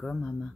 Girl Mama.